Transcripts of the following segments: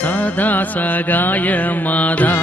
சதா சகாய மாதா.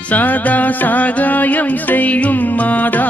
சதா சகாயம் செய்யும் மாதா.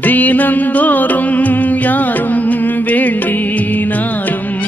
தினந்தோறும் யாரும் வேண்டினாரும்.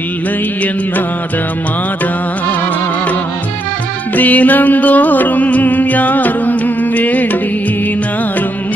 இல்லை என்னாத மாதா. தினந்தோறும் யாரும் வேண்டினாலும்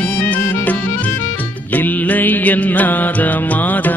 இல்லை என்னாத மாதா.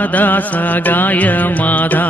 மாதா சகாய மாதா.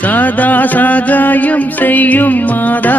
சதா சகாயம் செய்யும் மாதா.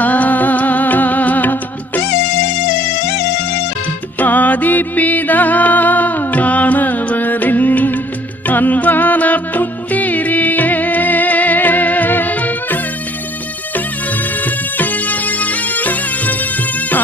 ஆதிபிதா ஆனவரின் அன்பான புத்திரியே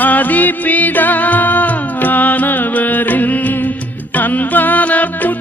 ஆதிபிதா ஆனவரின் அன்பான புத்திரியே